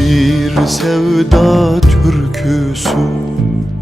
bir sevda türküsü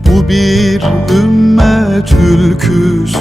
Bu bir ümmet ülküsü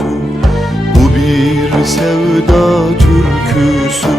sevda türküsü.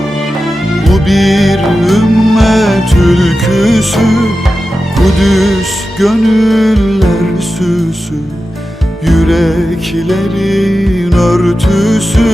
Bu bir ümmet ülküsü Kudüs gönüller süsü Yüreklerin örtüsü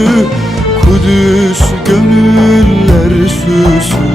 Kudüs gönüller süsü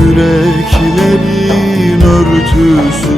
Yüreklerin örtüsü.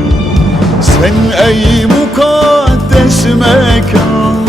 Sen ey mukaddes mekan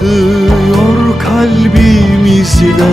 Atıyor kalbimizde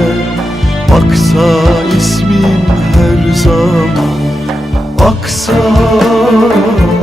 Aksa ismin her zaman. Aksa,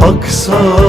Aksa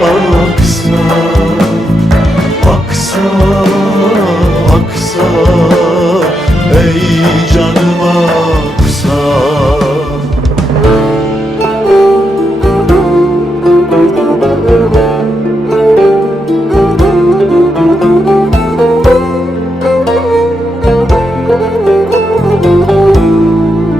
Mescidi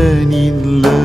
seninle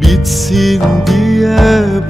bitsin diye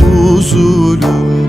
bu zulüm.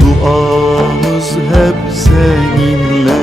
Duamız hep seninle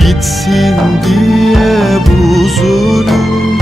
bitsin diye bu zulüm.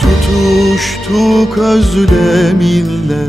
Tutuştuk özleminle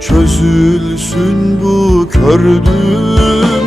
çözülsün bu kördüm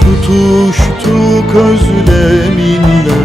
Tutuştuk özleminle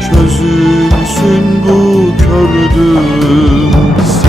çözülsün bu kördüm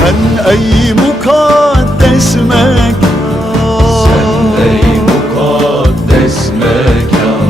Sen ey mukaddes mekan. Sen ey mukaddes mekan.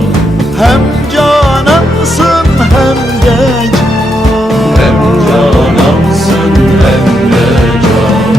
Hem canansın hem de can. Hem canamsın hem de can.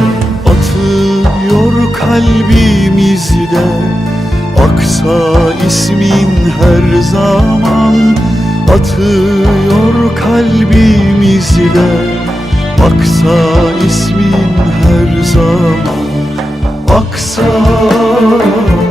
Atıyor kalbimizde Aksa ismin her zaman. Atıyor kalbimizde Aksa ismin her zaman. Aksa,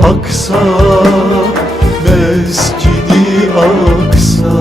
Aksa Mescidi Aksa.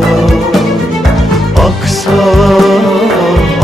Aksa,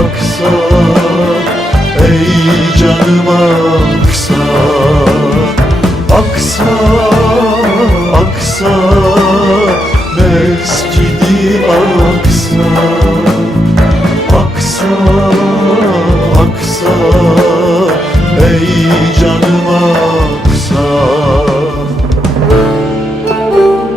Aksa Ey canım Aksa. Aksa,